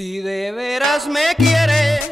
veras me quieres,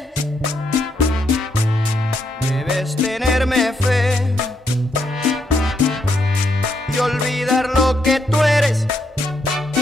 debes tenerme fe y olvidar lo que tú eres.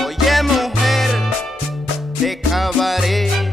Oye mujer de cabaret,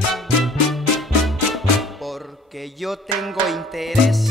porque yo tengo interés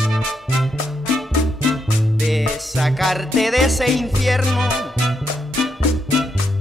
de sacarte de ese infierno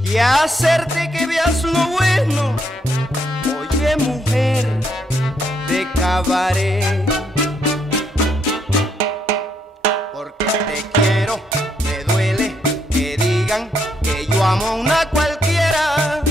y hacerte que veas lo bueno. Cabaret, porque te quiero, me duele que digan que yo amo a una cualquiera.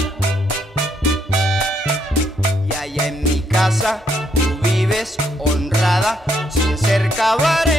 Y allá en mi casa tú vives honrada sin ser cabaretera.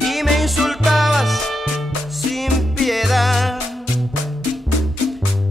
y me insultabas sin piedad.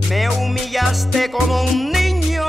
Me humillaste como un niño,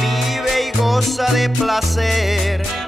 vive y goza de placer.